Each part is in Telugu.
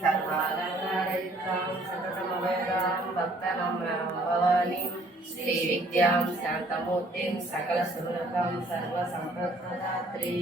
सर्वालङ्कारयुक्तां सततमवयदां भक्तनम्रां भवानीं श्रीविद्यां शान्तमूर्तिं सकलसुरतां सर्वसम्प्रदात्री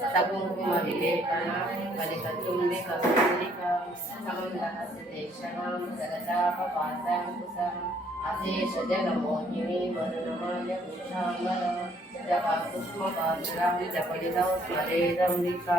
सतकुङ्कुमविलेपनां परिकतुण्डिकपुण्डिकां समन्दहस्यदेशनां सरदापपादाङ्कुशं अशेषजगमोहिनी वरुणमाय पुष्णाम्बरं जपा पुष्पपादुरां जपलितं स्मरेदम्बिका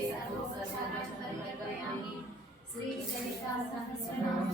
లలితా సహస్రనామ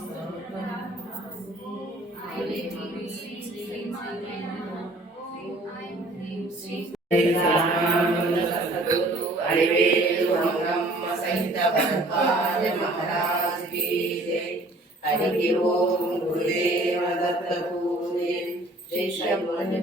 శ్రీ అరివేలు ఓం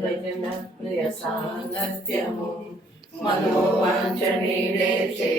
భజన ప్రియ సాంగత్యము చే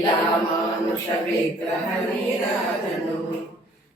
లీలామానుష విగ్రహ నీరాజను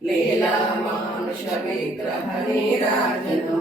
లీలామానుష విగ్రహ నీరాజను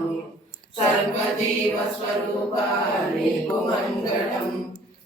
సర్వజీవ స్వరూప నీకు మంగళం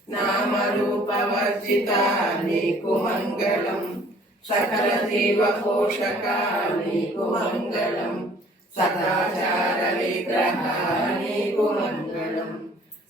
నామరూప నీకు మంగళం సకల జీవ పోషక నీకు మంగళం సదాచార విగ్రహ నీకు మంగళం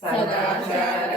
సదాచార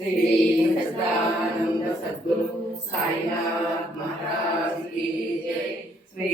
श्री सदानंद सद्गुरु साईनाथ महाराज की जय श्री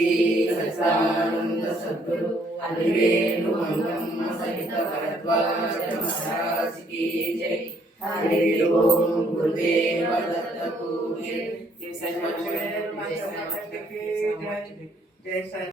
सदानंद सद्गुरु अलिवेलु मंगम्मा सहित भरद्वाज महाराज की जय हरि ओम गुरुदेव दत्त पूज्य जय सच्चिदानंद जय सच्चिदानंद जय